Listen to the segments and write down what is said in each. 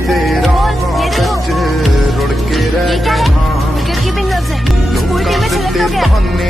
ਦੇ ਰਾਹਾਂ ਵਿੱਚ ਰੁੜ ਕੇ ये ਰਹਿ क्या ਗਏ है ਹਾਂ विकेट कीपिंग ग्लव्स है स्कूल टीम में सिलेक्ट हो गया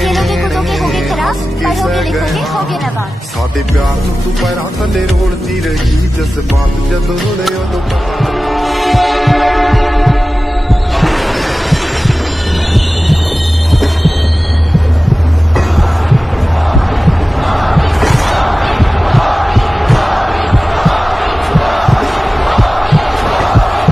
खेलोगे कूदोगे होगे खराब पढ़ोगे लिखोगे होगे नवाब ਸਾਡੇ ਪਿਆਰ ਨੂੰ ਤੂੰ ਪੈਰਾਂ ਥੱਲੇ ਰੋਲਦੀ ਰਹੀ ਜਜ਼ਬਾਤ ਜਦੋਂ ਰੁਲੇ ਉਦੋਂ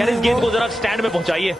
यार इस गेंद को जरा स्टैंड में पहुंचाइए।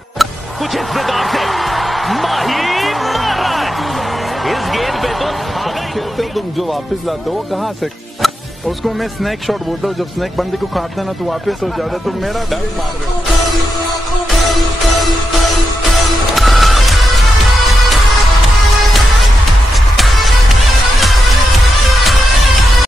कुछ इस प्रकार से माही मार रहा है। इस गेंद पे तो खेलते हो तुम जो वापस लाते हो वो कहाँ से? उसको मैं स्नैक शॉट बोलता हूँ जब स्नैक बंदे को खाते हैं ना तो वापस हो जाता है तो मेरा डर मार रहे हो।